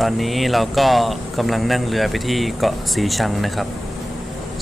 ตอนนี้เราก็กำลังนั่งเรือไปที่เกาะสีชังนะครับ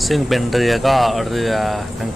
ซึ่งเป็นเรือก็เรือ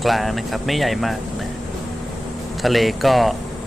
กลางๆนะครับ ไม่ใหญ่มากนะ ทะเลก็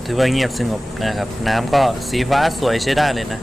ถือว่าเงียบสงบนะครับ น้ำก็สีฟ้าสวยใช้ได้เลยนะ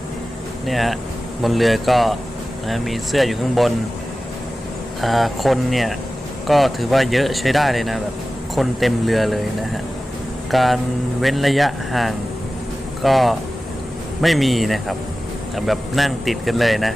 เนี่ยฮะบนเรือก็นะมีเสื้ออยู่ข้างบนคนเนี่ยก็ถือว่าเยอะใช้ได้เลยนะแบบคนเต็มเรือเลยนะฮะ การเว้นระยะห่างก็ไม่มีนะครับ แบบนั่งติดกันเลยนะ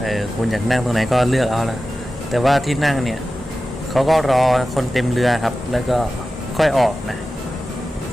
เออคุณอยากนั่งตรงไหนก็เลือกเอาละแต่ว่าที่นั่งเนี่ยเขาก็รอคนเต็มเรือครับ แล้วก็ค่อยออกนะ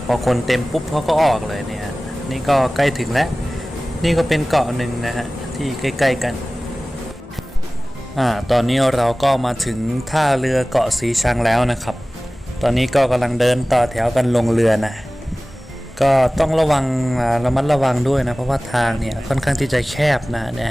พอคนเต็มปุ๊บเขาก็ออกเลยเนี่ยนี่ก็ใกล้ถึงแล้ว นี่ก็เป็นเกาะหนึ่งนะฮะที่ใกล้ ๆกันอ่าตอนนี้เราก็มาถึงท่าเรือเกาะสีชังแล้วนะครับ ตอนนี้ก็กำลังเดินต่อแถวกันลงเรือนะ ก็ต้องระวังอ่าระมัดระวังด้วยนะ เพราะว่าทางเนี่ยค่อนข้างที่จะแคบนะเนี่ย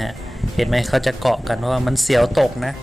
เห็นไหมเขาจะเกาะกันเพราะว่ามันเสียวตกนะ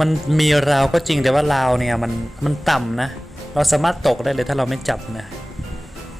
มันมีราวก็จริงแต่ว่าราวเนี่ยมันมันต่ำนะ เราสามารถตกได้เลยถ้าเราไม่จับนะ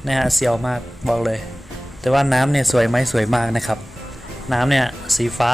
นะฮะเสียวมากบอกเลย แต่ว่าน้ำเนี่ยสวยไหมสวยมากนะครับ น้ำเนี่ยสีฟ้า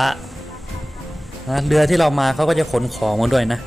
นะเรือที่เรามาเขาก็จะขนของมาด้วยนะ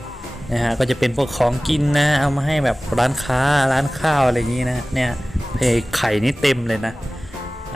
นะฮะก็จะเป็นพวกของกินนะเอามาให้แบบร้านค้าร้านข้าวอะไรอย่างนี้นะเนี่ย เพไข่นี่เต็มเลยนะ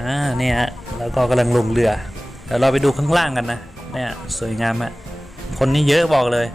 อ่าเนี่ยฮะแล้วก็กำลังลงเรือเดี๋ยวเราไปดูข้างล่างกันนะ เนี่ยสวยงามอะคนนี่เยอะบอกเลย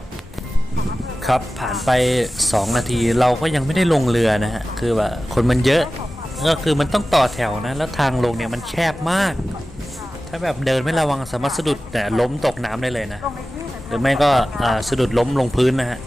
ครับผ่านไป 2 นาทีเราก็ยังไม่ได้ลงเรือนะฮะ คือว่าคนมันเยอะ ก็คือมันต้องต่อแถวนะ แล้วทางลงเนี่ยมันแคบมาก ถ้าแบบเดินไม่ระวังสามารถสะดุดแต่ล้มตกน้ำได้เลยนะ หรือไม่ก็สะดุดล้มลงพื้นนะฮะ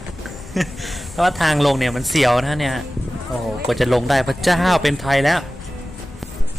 เพราะว่าทางลงเนี่ยมันเสียวนะเนี่ย โอ้โหกว่าจะลงได้พระเจ้าเป็นไทยแล้ว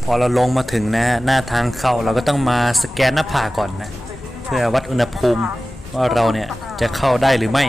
พอเราลงมาถึงนะ หน้าทางเข้าเราก็ต้องมาสแกนหน้าผากก่อนนะ เพื่อวัดอุณหภูมิว่าเราเนี่ยจะเข้าได้หรือไม่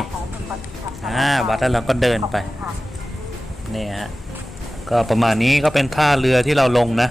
อ่าวัดแล้วเราก็เดินไปเนี่ยฮะก็ประมาณนี้ก็เป็นท่าเรือที่เราลงนะ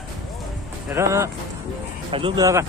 เดี๋ยวเราถ่ายรูปเรือกัน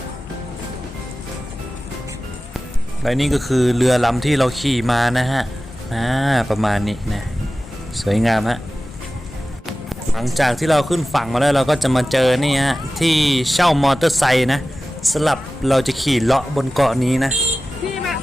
และนี่ก็คือเรือลำที่เราขี่มานะฮะอ่าประมาณนี้นะ สวยงามฮะ หลังจากที่เราขึ้นฝั่งมาแล้วเราก็จะมาเจอนี่ฮะที่เช่ามอเตอร์ไซค์นะสลับเราจะขี่เลาะบนเกาะนี้นะพี่มา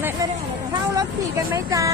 ไม่ไม่ได้เช่ารถขี่กันไหมจ๊ะ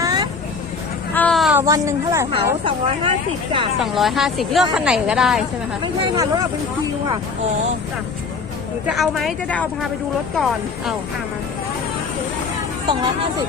อ่าวันหนึ่งเท่าไหร่เหมาคะสองร้อยห้าสิบจ้ะสองร้อยห้าสิบเลือกคันไหนก็ได้ใช่ไหมคะไม่ใช่ค่ะรถเอาเป็นคิวค่ะโอ้จ้ะหรือจะเอาไหมจะได้เอาพาไปดูรถก่อนเอาอ่ามาสองร้อยห้าสิบ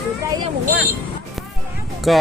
หรือใจยังหมูอะก็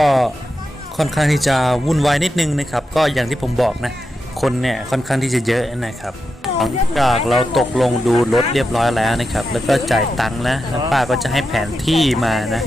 ค่อนข้างที่จะวุ่นวายนิดนึงนะครับ ก็อย่างที่ผมบอกนะ คนเนี่ยค่อนข้างที่จะเยอะนะครับหลังจากเราตกลงดูรถเรียบร้อยแล้วนะครับ แล้วก็จ่ายตังค์นะแล้วป้าก็จะให้แผนที่มานะ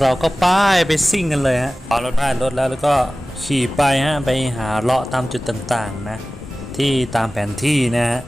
เราก็ป้ายไปซิ่งกันเลยฮะพอเราได้รถแล้วแล้วก็ขี่ไปฮะไปหาเลาะตามจุดต่างๆนะ ที่ตามแผนที่นะฮะ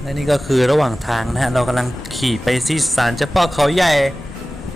และนี่ก็คือระหว่างทางนะฮะเรากำลังขี่ไปที่ศาลเจ้าพ่อเขาใหญ่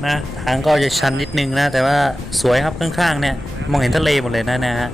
นะทางก็จะชันนิดนึงนะ แต่ว่าสวยครับข้างๆเนี่ยมองเห็นทะเลหมดเลยนะนะฮะ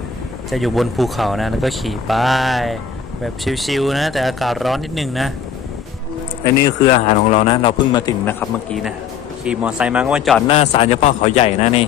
จะอยู่บนภูเขานะ แล้วก็ขี่ไปแบบชิวๆนะ แต่อากาศร้อนนิดนึงนะและนี่ก็คืออาหารของเรานะ เราเพิ่งมาถึงนะครับเมื่อกี้นะขี่มอไซค์มาก็มาจอดหน้าศาลเจ้าพ่อเขาใหญ่นะนี่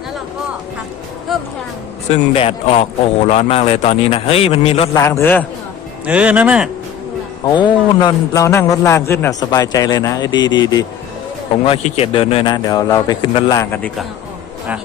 แล้วเราก็พักเพิ่มพลังซึ่งแดดออกโอ้โหร้อนมากเลยตอนนี้นะเฮ้ยมันมีรถรางเธอจริงเหรอเออนั่นน่ะโอ้เราเรานั่งรถรางขึ้นแบบสบายใจเลยนะเออดีดีดี ผมก็ขี้เกียจเดินด้วยนะ เดี๋ยวเราไปขึ้นรถรางกันดีกว่าอะ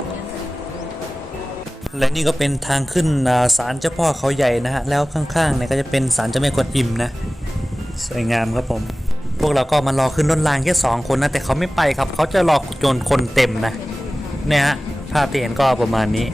และนี่ก็เป็นทางขึ้นอ่าศาลเจ้าพ่อเขาใหญ่นะฮะ แล้วข้างๆเนี่ยก็จะเป็นศาลเจ้าแม่กวนอิมนะ สวยงามครับผม พวกเราก็มารอขึ้นรถรางแค่สองคนนะ แต่เขาไม่ไปครับ เขาจะรอจนคนเต็มนะ เนี่ยฮะ ภาพที่เห็นก็ประมาณนี้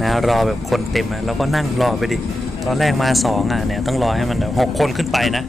นะ รอแบบคนเต็มนะแล้วก็นั่งรอไปดิ ตอนแรกมาสองอะเนี่ยต้องรอให้มันแบบหกคนขึ้นไปนะ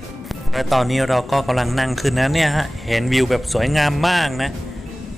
และตอนนี้เราก็กำลังนั่งขึ้นนะเนี่ยฮะเห็นวิวแบบสวยงามมากนะ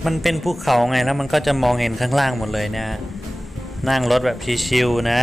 มันเป็นภูเขาไงแล้วมันก็จะมองเห็นข้างล่างหมดเลยนะนั่งรถแบบชิลๆนะ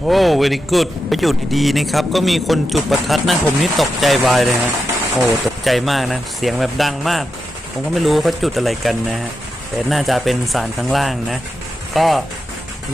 โอ้ very good ประโยชน์ดีๆนะครับ ก็มีคนจุดประทัดนะผมนี่ตกใจวายเลยฮะโอ้ตกใจมากนะ เสียงแบบดังมาก ผมก็ไม่รู้เขาจุดอะไรกันนะฮะแต่น่าจะเป็นสารข้างล่างนะ ก็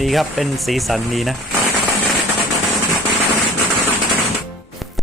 ดีครับเป็นสีสันดีนะ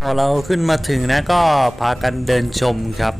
พอเราขึ้นมาถึงนะก็พากันเดินชมครับ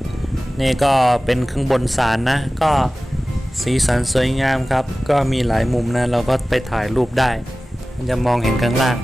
นี่ก็เป็นข้างบนศาลนะ ก็สีสันสวยงามครับ ก็มีหลายมุมนะ เราก็ไปถ่ายรูปได้ มันจะมองเห็นข้างล่าง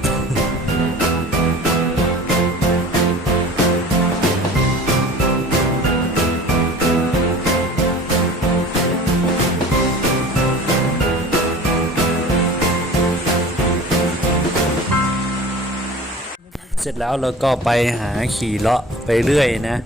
เสร็จแล้วเราก็ไปหาขี่เลาะไปเรื่อยนะ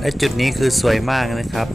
และจุดนี้คือสวยมากนะครับ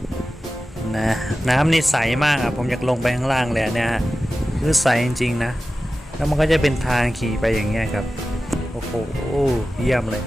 นะน้ำนี่ใสมากอะผมอยากลงไปข้างล่างเลยเนี่ยคือใสจริงๆนะ แล้วมันก็จะเป็นทางขี่ไปอย่างเงี้ยครับโอ้โหเยี่ยมเลย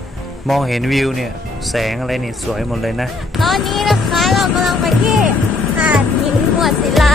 มองเห็นวิวเนี่ยแสงอะไรนี่สวยหมดเลยนะ ตอนนี้นะคะเรากำลังไปที่หาดหินหัวศิลา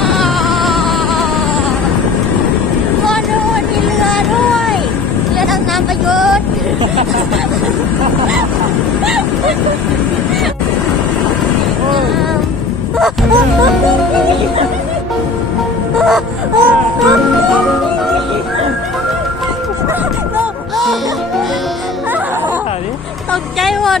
ใจหมด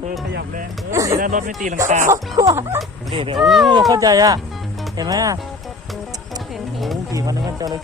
เออขยับแรงเออดีนะรถไม่ตีลังกากลัวเดี๋ยวเดี๋ยวโอ้เข้าใจอะ เห็นไหมอะโอ้ขี่มันก็จะเลย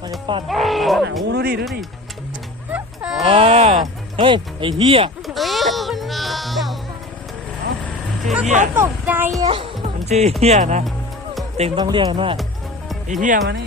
มันจะฟาดโอ้ดูดิดูดิว้าเฮ้ยไอ้เหี้ยเฮ้ยมันชื่อถ้าเหี้ยเขาตกใจอะมันชื่อเหี้ยนะเต็งต้องเรียกมันว่าไอ้เหี้ยมานี่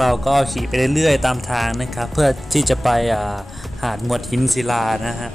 เราก็ขี่ไปเรื่อยๆตามทางนะครับ เพื่อที่จะไปอ่าหาดหมวดหินศิลานะฮะ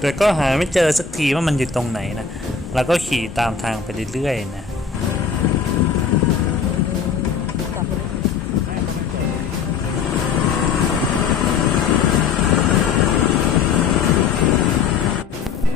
แต่ก็หาไม่เจอสักทีว่ามันอยู่ตรงไหนนะเราก็ขี่ตามทางไปเรื่อยๆนะ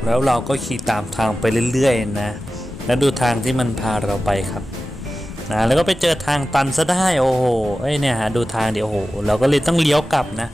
แล้วเราก็ขี่ตามทางไปเรื่อยๆนะ แล้วดูทางที่มันพาเราไปครับ นะแล้วก็ไปเจอทางตันซะได้โอ้โหเอ้เนี่ยฮะดูทางเดี๋ยวโอ้โหเราก็เลยต้องเลี้ยวกลับนะ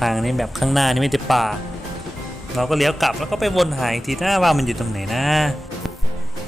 ทางนี้แบบข้างหน้านี่ไม่ติดป่า เราก็เลี้ยวกลับแล้วก็ไปวนหาอีกทีหน้าว่ามันอยู่ตรงไหนนะ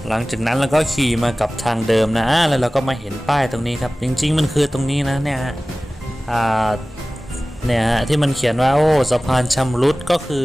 หลังจากนั้นเราก็ขี่มากับทางเดิมนะแล้วเราก็มาเห็นป้ายตรงนี้ครับ จริง ๆ มันคือตรงนี้นะเนี่ยฮะอ่าเนี่ยฮะที่มันเขียนว่าโอ้สะพานชำรุดก็คือ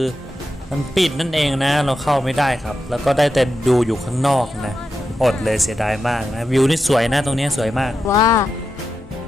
มันปิดนั่นเองนะ เราเข้าไม่ได้ครับ แล้วก็ได้แต่ดูอยู่ข้างนอกนะ อดเลยเสียดายมากนะ วิวนี่สวยนะตรงนี้สวยมาก ว่า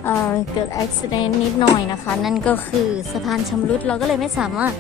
เอ่อเกิดอุบิเหตุนิดหน่อยนะคะ นั่นก็คือสะพานชำรุดเราก็เลยไม่สามารถ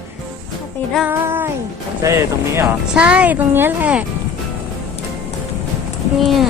เข้าไปได้ ใช่ตรงนี้เหรอ ใช่ตรงเนี้ยแหละ เนี่ย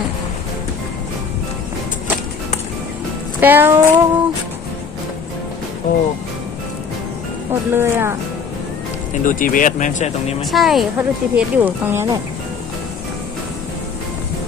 เปลโอ้หมดเลยอะเห็นดู GPS ไหมใช่ตรงนี้ไหมใช่เขาดู GPS อยู่ตรงเนี้ยแหละ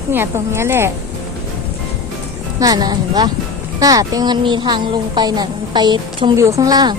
เนี่ยตรงนี้แหละน่ะนะเห็นปะน่ะเต็งมันมีทางลงไปน่ะไปชมวิวข้างล่าง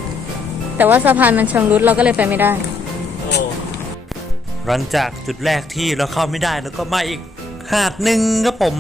แต่ว่าสะพานมันชำรุดเราก็เลยไปไม่ได้หลังจากจุดแรกที่เราเข้าไม่ได้แล้วก็มาอีกหาดหนึ่งครับผม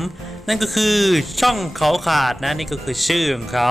นั่นก็คือช่องเขาขาดนะนี่ก็คือชื่อของเขา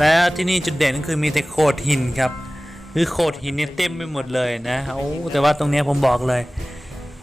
แล้วที่นี่จุดเด่นก็คือมีแต่โขดหินครับ คือโขดหินเนี่ยเต็มไปหมดเลยนะโอ้แต่ว่าตรงนี้ผมบอกเลย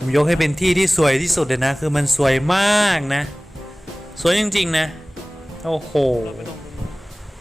ผมยกให้เป็นที่ที่สวยที่สุดเลยนะ คือมันสวยมากนะ สวยจริงๆนะ โอ้โห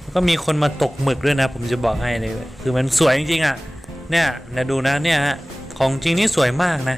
แล้วก็มีคนมาตกหมึกด้วยนะ ผมจะบอกให้เลย คือมันสวยจริงๆอะ เนี่ยนะดูนะเนี่ยฮะ ของจริงนี่สวยมากนะ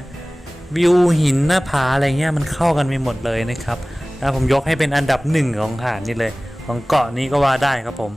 วิวหินหน้าผาอะไรเงี้ยมันเข้ากันไปหมดเลยนะครับนะผมยกให้เป็นอันดับหนึ่งของหาดนี่เลย ของเกาะนี้ก็ว่าได้ครับผม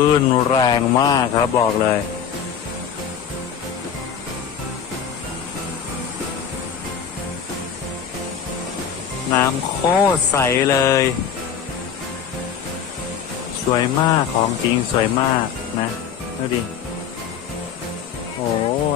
ขึ้นแรงมากครับบอกเลย น้ำโคตรใสเลย สวยมากของจริงสวยมากนะดูดิ โอ้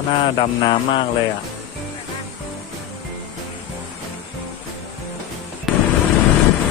หน้าดำน้ำมากเลยอะ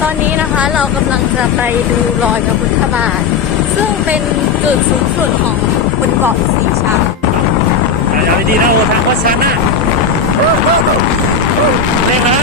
ตอนนี้นะคะเรากำลังจะไปดูรอยพระพุทธบาท ซึ่งเป็นจุดสูงสุดของบนเกาะสีชังเอาดีๆนะโอทางก็ชันนะเร่งนะ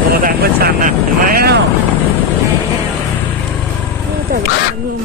โอทางก็ชันนะถึงแล้วนี่แต่นุ่ม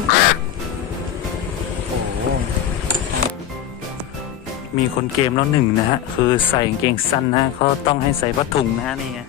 มีคนเกมแล้วหนึ่งนะฮะ คือใส่กางเกงสั้นนะเขาต้องให้ใส่ผ้าถุงนะฮะนี่ไง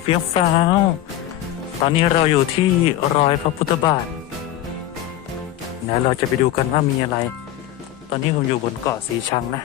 เฟี้ยวฟ้าว ตอนนี้เราอยู่ที่รอยพระพุทธบาทนะเราจะไปดูกันว่ามีอะไร ตอนนี้ผมอยู่บนเกาะสีชังนะ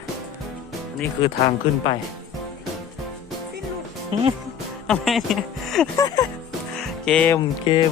นี่คือทางขึ้นไปอะไรเกมเกม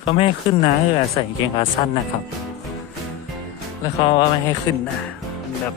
เขาไม่ให้ขึ้นนะคือใส่เกงขาสั้นนะครับ แล้วเขาไม่ให้ขึ้นนะมันแบบ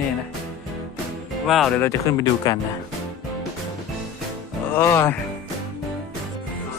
นี่นะ ว้าว เดี๋ยวเราจะขึ้นไปดูกันนะโอ้ย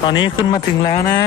ตอนนี้ขึ้นมาถึงแล้วนะ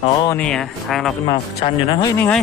โอ้นี่ไงทางเราขึ้นมาชันอยู่นะ เฮ้ย นี่ไง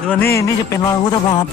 ดูนี่ นี่จะเป็นรอยพุทธบาท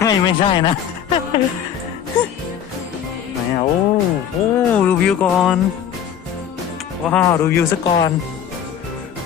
ไม่ไม่ใช่นะไหนอะโอ้โอ้ดูวิวก่อน ว้าว ดูวิวซะก่อน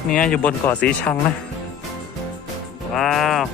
เนี่ยอยู่บนเกาะสีชังนะ ว้าว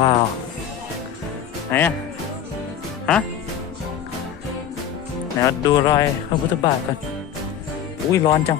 ว้าว ไหนอะฮะไหนเอาดูรอยพระพุทธบาทก่อน อุ้ยร้อนจัง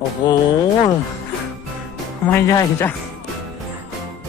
โอ้โหทำไมใหญ่จัง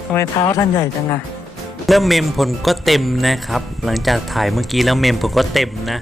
ทำไมเท้าท่านใหญ่จังอะแล้วเมมผลก็เต็มนะครับ หลังจากถ่ายเมื่อกี้แล้วเมมผมก็เต็มนะ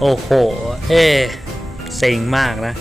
โอ้โห เอ๊ะเซ็งมากนะ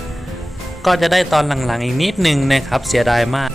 ก็จะได้ตอนหลังๆอีกนิดนึงนะครับ เสียดายมาก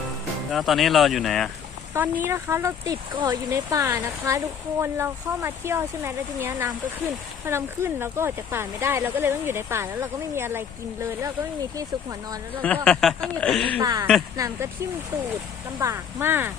แล้วตอนนี้เราอยู่ไหนอะตอนนี้นะคะเราติดเกาะอยู่ในป่านะคะ ทุกคนเราเข้ามาเที่ยวใช่ไหมแล้วทีเนี้ยน้ำก็ขึ้นพอน้ำขึ้นเราก็ออกจากป่าไม่ได้ เราก็เลยต้องอยู่ในป่าแล้วเราก็ไม่มีอะไรกินเลยแล้วเราก็ไม่มีที่ซุกหัวนอนแล้วเราก็ต้องอยู่แต่ในป่าน้ำก็ทิ่มตูดลำบากมาก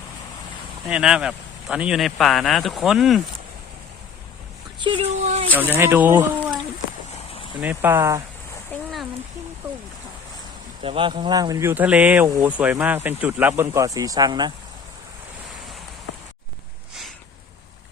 นี่นะแบบตอนนี้อยู่ในป่านะ ทุกคนช่วยด้วยเราจะให้ดูช่วยด้วย อยู่ในป่าเต็งน้ำมันทิ่มตูดค่ะแต่ว่าข้างล่างเป็นวิวทะเล โอ้โห สวยมาก เป็นจุดลับบนเกาะสีชังนะ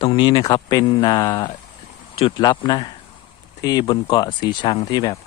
ตรงนี้นะครับเป็นอ่าจุดลับนะ ที่บนเกาะสีชังที่แบบ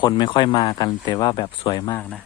คนไม่ค่อยมากัน แต่ว่าแบบสวยมากนะ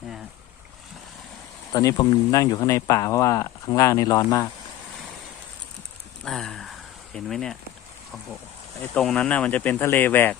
เนี่ยฮะตอนนี้ผมนั่งอยู่ข้างในป่าเพราะว่าข้างล่างนี่ร้อนมาก อ่า เห็นไหมเนี่ย โอ้โห ไอ้ตรงนั้นน่ะมันจะเป็นทะเลแหวก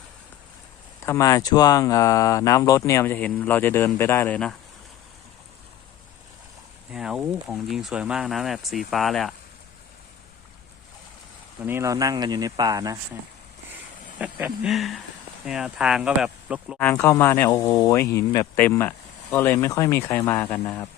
ถ้ามาช่วงเอ่อน้ำลดเนี่ยมันจะเห็นเราจะเดินไปได้เลยนะเนี่ยอู้ของจริงสวยมากนะแบบสีฟ้าเลยอะวันนี้เรานั่งกันอยู่ในป่านะเนี่ยทางก็แบบลกๆทางเข้ามาเนี่ยโอ้โหหินแบบเต็มอะก็เลยไม่ค่อยมีใครมากันนะครับ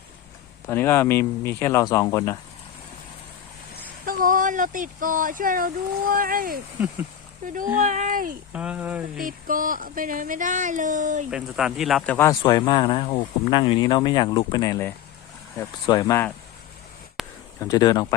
ตอนนี้ก็มีมีแค่เราสองคนนะทุกคนเราติดเกาะช่วยเราด้วย ช่วยด้วยติดเกาะไปไหนไม่ได้เลยเป็นสถานที่รับแต่ว่าสวยมากนะโอ้โหผมนั่งอยู่นี้แล้วไม่อยากลุกไปไหนเลยแบบสวยมากผมจะเดินออกไป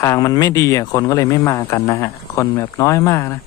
ทางมันไม่ดีอะคนก็เลยไม่มากันนะฮะคนแบบน้อยมากนะ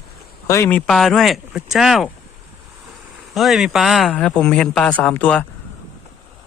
เฮ้ยมีปลาด้วยพระเจ้า เฮ้ยมีปลาแล้วผมเห็นปลาสามตัว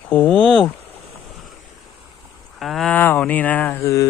โหอ้าวนี่นะ คือ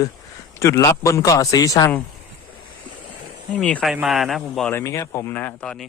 จุดลับบนเกาะสีชัง ไม่มีใครมานะ ผมบอกเลยมีแค่ผมนะ ตอนนี้